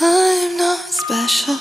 I'm not special.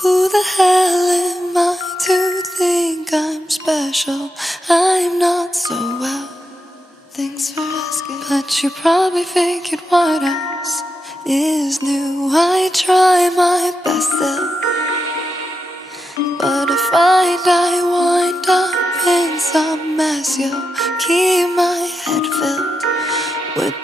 Who the hell am I to think I'm special? I'm not so well. Thanks for asking. But you probably figured what else is new. I try my best still. But if I die, wind up in some mess, you'll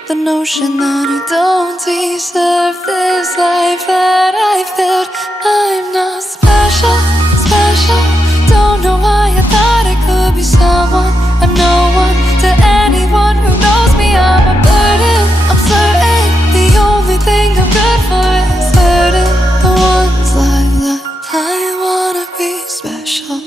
the notion that I don't deserve this life that I've built. I'm not special, special. Don't know why I thought I could be someone. I'm no one to anyone who knows me. I'm a burden. I'm certain the only thing I'm good for is hurting the ones I love. I wanna be special,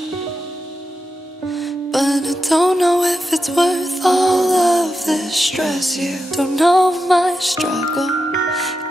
but I don't know if it's worth all of this stress. You don't know my struggle.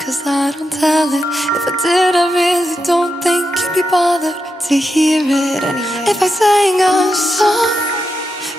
Cause I don't tell it. If I did, I really don't think you'd be bothered to hear it anyway. If I sang a song,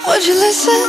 would you listen?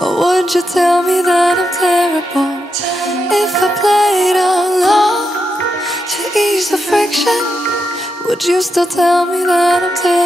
Or would you tell me that I'm terrible? If I played along to ease the friction, would you still tell me that I'm terrible?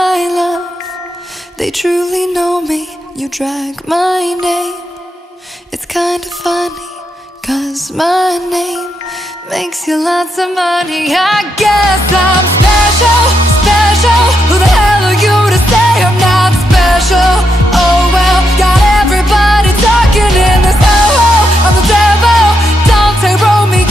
I love, they truly know me. You drag my name. It's kinda funny, cause my name makes you lots of money. I guess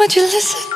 Would you listen?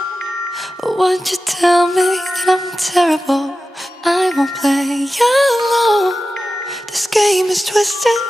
Would you tell me that I'm terrible? I won't play alone. This game is twisted,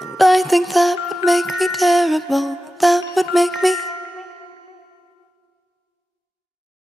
and I think that would make me terrible. That would make me